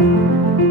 Música